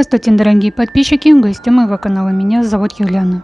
Здравствуйте, дорогие подписчики и гости моего канала. Меня зовут Юлиана.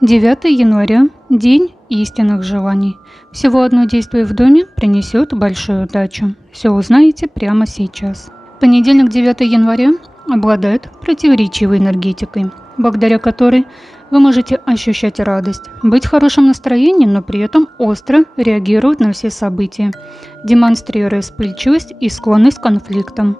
9 января – день истинных желаний. Всего одно действие в доме принесет большую удачу. Все узнаете прямо сейчас. Понедельник 9 января обладает противоречивой энергетикой, благодаря которой вы можете ощущать радость, быть в хорошем настроении, но при этом остро реагировать на все события, демонстрируя вспыльчивость и склонность к конфликтам.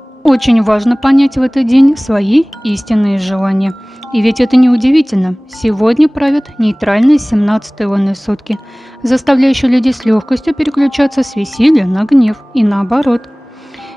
Очень важно понять в этот день свои истинные желания. И ведь это не удивительно. Сегодня правят нейтральные 17 лунные сутки, заставляющие людей с легкостью переключаться с веселья на гнев и наоборот.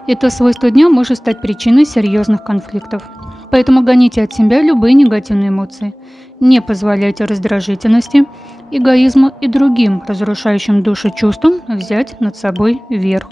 Это свойство дня может стать причиной серьезных конфликтов. Поэтому гоните от себя любые негативные эмоции. Не позволяйте раздражительности, эгоизму и другим разрушающим душу чувствам взять над собой верх.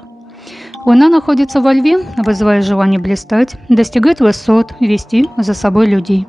Луна находится во льве, вызывая желание блистать, достигать высот, вести за собой людей.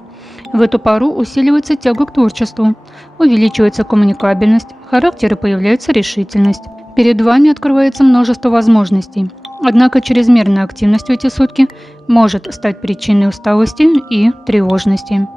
В эту пару усиливается тяга к творчеству, увеличивается коммуникабельность, в характере появляется решительность. Перед вами открывается множество возможностей. Однако чрезмерная активность в эти сутки может стать причиной усталости и тревожности.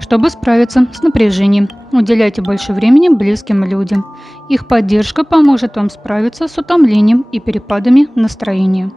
Чтобы справиться с напряжением, уделяйте больше времени близким людям. Их поддержка поможет вам справиться с утомлением и перепадами настроения.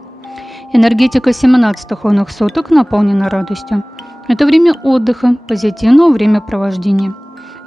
Энергетика 17 лунных суток наполнена радостью. Это время отдыха, позитивного времяпровождения.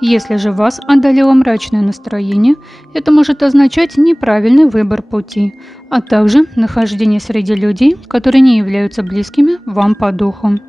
Если же вас одолело мрачное настроение, это может означать неправильный выбор пути, а также нахождение среди людей, которые не являются близкими вам по духу.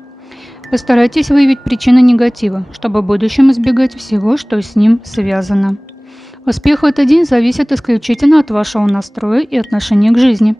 Постарайтесь выявить причины негатива, чтобы в будущем избегать всего, что с ним связано. Успех в этот день зависит исключительно от вашего настроя и отношения к жизни.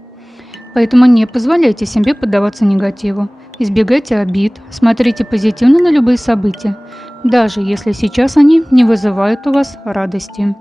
Поэтому не позволяйте себе поддаваться негативу. Избегайте обид, смотрите позитивно на любые события, даже если сейчас они не вызывают у вас радости.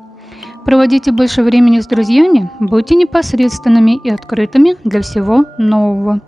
Проводите больше времени с друзьями, будьте непосредственными и открытыми для всего нового.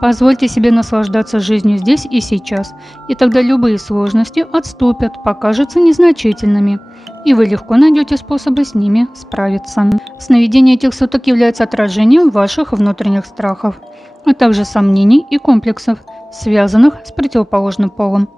Позвольте себе наслаждаться жизнью здесь и сейчас, и тогда любые сложности отступят, покажутся незначительными, и вы легко найдете способы с ними справиться. Сновидение этих суток является отражением ваших внутренних страхов, а также сомнений и комплексов, связанных с противоположным полом.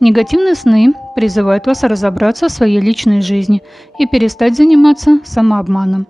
Негативные сны призывают вас разобраться в своей личной жизни и перестать заниматься самообманом.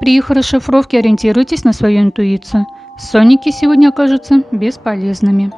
При их расшифровке ориентируйтесь на свою интуицию – Сонники сегодня окажутся бесполезными.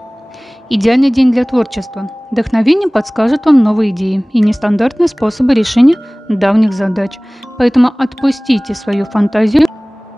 Идеальный день для творчества. Вдохновение подскажет вам новые идеи и нестандартные способы решения давних задач. Поэтому отпустите свою фантазию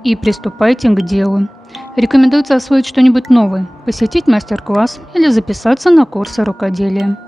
и приступайте к делу. Рекомендуется освоить что-нибудь новое, посетить мастер-класс или записаться на курсы рукоделия.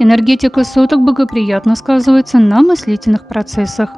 Энергетика суток благоприятно сказывается на мыслительных процессах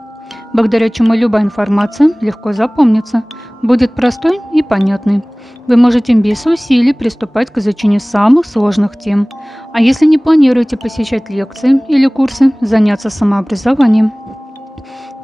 благодаря чему любая информация легко запомнится, будет простой и понятной. Вы можете без усилий приступать к изучению самых сложных тем. А если не планируете посещать лекции или курсы, заняться самообразованием.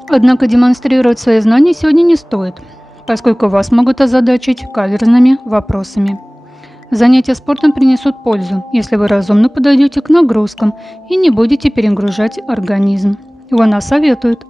Однако демонстрировать свои знания сегодня не стоит, поскольку вас могут озадачить каверзными вопросами. Занятия спортом принесут пользу, если вы разумно подойдете к нагрузкам и не будете перегружать организм. Луна советует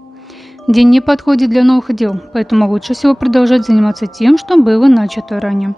День не подходит для новых дел, поэтому лучше всего продолжать заниматься тем, что было начато ранее.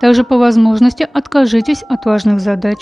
Также по возможности откажитесь от важных задач,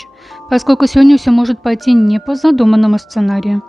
поскольку сегодня все может пойти не по задуманному сценарию.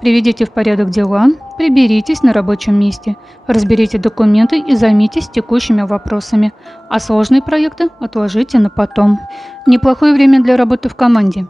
Приведите в порядок дела, приберитесь на рабочем месте, разберите документы и займитесь текущими вопросами, а сложные проекты отложите на потом. Неплохое время для работы в команде.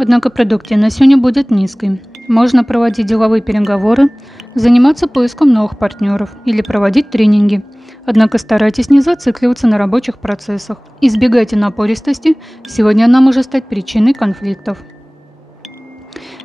Однако продуктивность сегодня будет низкой, можно проводить деловые переговоры, заниматься поиском новых партнеров или проводить тренинги. Однако старайтесь не зацикливаться на рабочих процессах. Избегайте напористости, сегодня она может стать причиной конфликтов.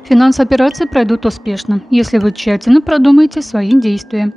Финансовые операции пройдут успешно, если вы тщательно продумаете свои действия.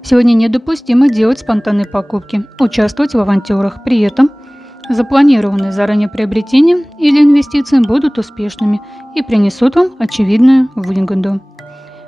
Сегодня недопустимо делать спонтанные покупки, участвовать в авантюрах, при этом – Запланированные заранее приобретения или инвестиции будут успешными и принесут вам очевидную выгоду.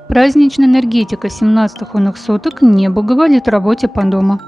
Праздничная энергетика 17 лунных суток не благоволит работе по дому.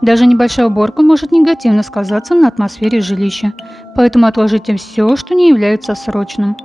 Даже небольшая уборка может негативно сказаться на атмосфере жилища, поэтому отложите все, что не является срочным.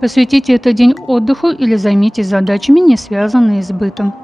Посвятите этот день отдыху или займитесь задачами, не связанными с бытом.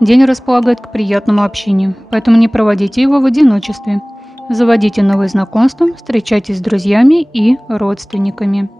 День располагает к приятному общению, поэтому не проводите его в одиночестве – Заводите новые знакомства, встречайтесь с друзьями и родственниками.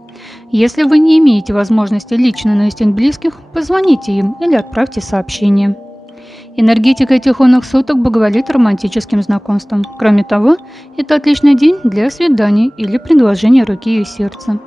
Если вы не имеете возможности лично навестить близких, позвоните им или отправьте сообщение. Энергетика этих лунных суток благоволит романтическим знакомствам. Кроме того, это отличный день для свиданий или предложения руки и сердца.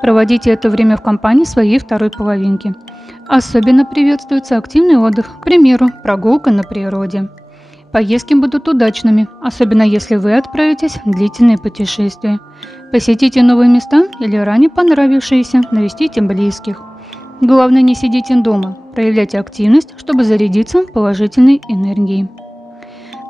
Проводите это время в компании своей второй половинки. Особенно приветствуется активный отдых, к примеру, прогулка на природе. Поездки будут удачными, особенно если вы отправитесь в длительное путешествие. Посетите новые места или ранее понравившиеся, навестите близких. Главное, не сидите дома, проявляйте активность, чтобы зарядиться положительной энергией.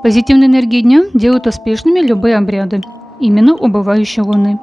Позитивные энергии дня делают успешными любые обряды, именно убывающей луны.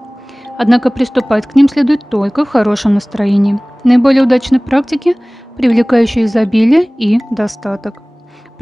Однако приступать к ним следует только в хорошем настроении. Наиболее удачные практики, привлекающие изобилие и достаток –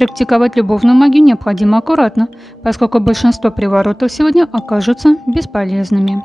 Практиковать любовную магию необходимо аккуратно, поскольку большинство приворотов сегодня окажутся бесполезными.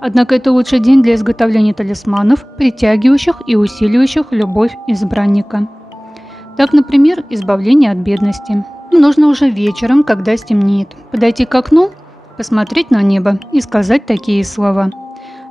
Однако это лучший день для изготовления талисманов, притягивающих и усиливающих любовь избранника. Так, например, избавление от бедности. Нужно уже вечером, когда стемнеет, подойти к окну, посмотреть на небо и сказать такие слова.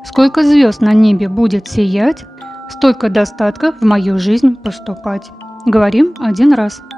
«Сколько звезд на небе будет сиять, столько достатка в мою жизнь поступать». Говорим один раз –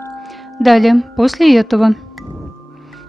Далее, после этого,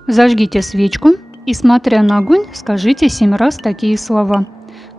зажгите свечку и, смотря на огонь, скажите семь раз такие слова.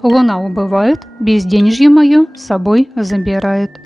Луна убывает, безденежье мое с собой забирает.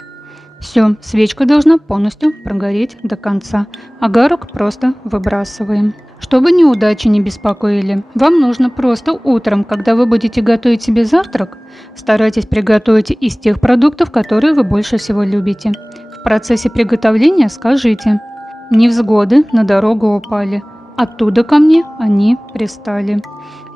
Все, свечка должна полностью прогореть до конца. Огарок просто выбрасываем. Чтобы неудачи не беспокоили, вам нужно просто утром, когда вы будете готовить себе завтрак, старайтесь приготовить из тех продуктов, которые вы больше всего любите. В процессе приготовления скажите – Невзгоды на дорогу упали. Оттуда ко мне они пристали.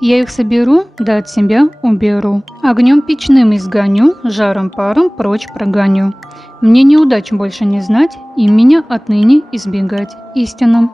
Я их соберу, да от себя уберу. Огнем печным изгоню, жаром паром прочь прогоню. Мне неудач больше не знать, и меня отныне избегать истинным.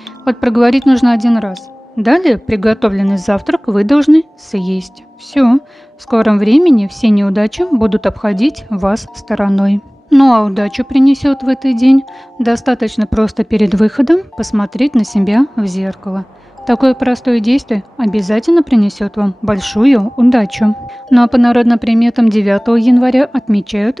Вот проговорить нужно один раз. Далее приготовленный завтрак вы должны съесть. Все, в скором времени все неудачи будут обходить вас стороной. Ну а удачу принесет в этот день. Достаточно просто перед выходом посмотреть на себя в зеркало. Такое простое действие обязательно принесет вам большую удачу. Ну а по народным приметам 9 января отмечают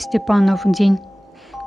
Степанов день.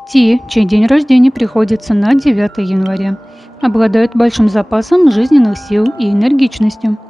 Те, чей день рождения приходится на 9 января, обладают большим запасом жизненных сил и энергичностью –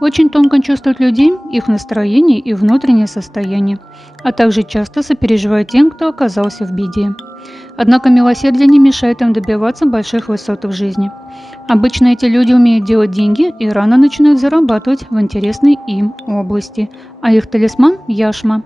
очень тонко чувствуют людей, их настроение и внутреннее состояние, а также часто сопереживают тем, кто оказался в беде. Однако милосердие не мешает им добиваться больших высот в жизни. Обычно эти люди умеют делать деньги и рано начинают зарабатывать в интересной им области, а их талисман – яшма.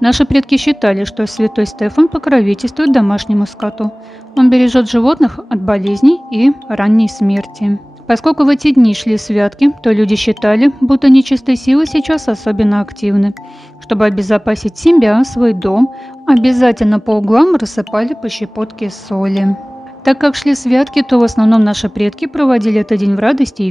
Наши предки считали, что святой Стефан покровительствует домашнему скоту. Он бережет животных от болезней и ранней смерти. Поскольку в эти дни шли святки, то люди считали, будто нечистые силы сейчас особенно активны. Чтобы обезопасить себя, свой дом, обязательно по углам рассыпали по щепотке соли. Так как шли святки, то в основном наши предки проводили этот день в радости и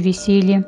веселье.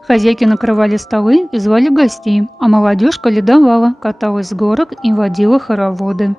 Хозяйки накрывали столы и звали гостей, а молодежь каледовала, каталась с горок и водила хороводы.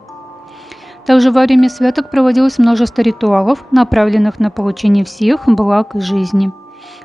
Также во время святок проводилось множество ритуалов, направленных на получение всех благ жизни –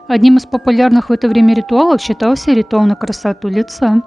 Одним из популярных в это время ритуалов считался ритуал на красоту лица.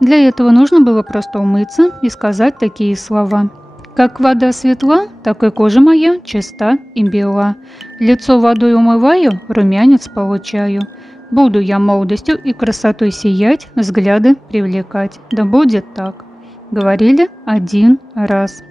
Для этого нужно было просто умыться и сказать такие слова. «Как вода светла, так и кожа моя чиста и бела. Лицо водой умываю, румянец получаю. Буду я молодостью и красотой сиять, взгляды привлекать. Да будет так». Говорили один раз.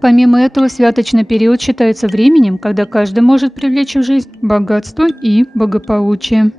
Помимо этого, святочный период считается временем, когда каждый может привлечь в жизнь богатство и благополучие.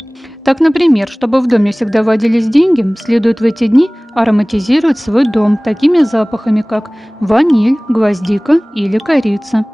Так, например, чтобы в доме всегда водились деньги, следует в эти дни ароматизировать свой дом такими запахами, как ваниль, гвоздика или корица.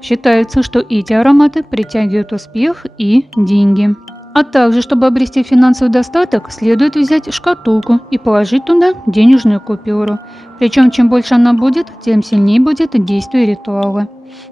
Считается, что эти ароматы притягивают успех и деньги. А также, чтобы обрести финансовый достаток, следует взять шкатулку и положить туда денежную купюру. Причем, чем больше она будет, тем сильнее будет действие ритуала.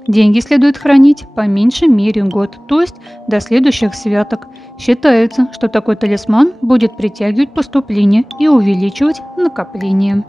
Деньги следует хранить по меньшей мере год, то есть до следующих святок. Считается, что такой талисман будет притягивать поступление и увеличивать накопление.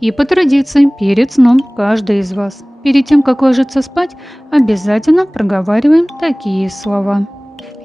И по традиции, перед сном каждый из вас, перед тем, как ложиться спать, обязательно проговариваем такие слова.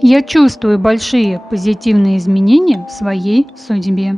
Я чувствую большие позитивные изменения в своей судьбе.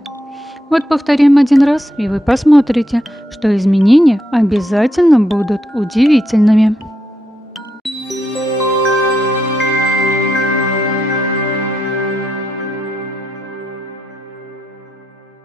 Вот повторим один раз, и вы посмотрите, что изменения обязательно будут удивительными.